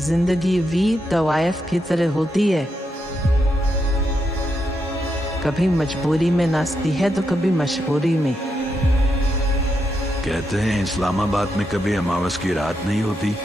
ज़िंदगी भी तवायफ की तरह होती है। कभी मजबूरी में नाचती है तो कभी मशहूरी में। कहते हैं इस्लामाबाद में कभी अमावस की रात नहीं होती।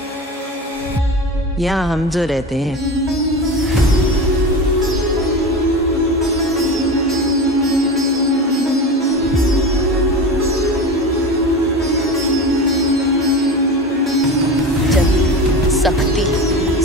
यहाँ हम जो रहते हैं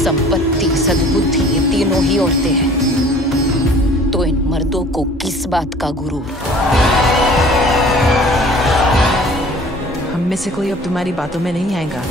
संपत्ति सद्बुद्धि ये तीनों ही औरतें हैं। तो इन मर्दों को किस बात का गुरूर? हम में से कोई अब तुम्हारी बातों में नहीं आएगा।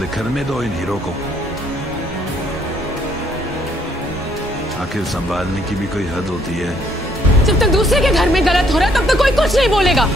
बिखरने दो इन हीरो को। आखिर संभालने की भी कोई हद होती है। जब तक दूसरे के घर में गलत हो रहा है तब तक कोई कुछ नहीं बोलेगा।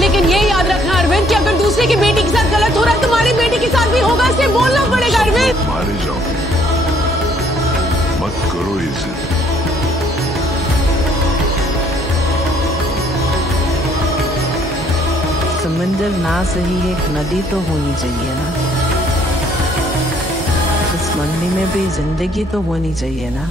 लेकिन ये याद रखना अरविंद कि अगर दूसरे की बेटी के साथ गलत हो रहा है तुम्हारी बेटी के साथ भी होगा इसलिए बोलना पड़ेगा अरविंद। मारे जाओ मत करो इसे समंदर ना सही एक नदी तो होनी चाहिए ना। इस मंडी में भी ज़िंदगी तो होनी चाहिए ना।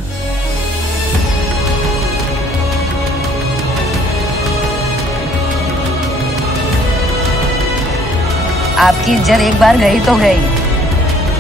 आपकी इज़्ज़त एक बार गई तो गई।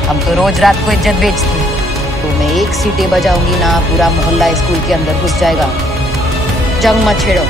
हम तो रोज रात को इज़्ज़त बेचते तो मैं एक सीटें बजाऊँगी ना, पूरा मोहल्ला स्कूल के अंदर घुस जाएगा। जंग मत छेड़ो।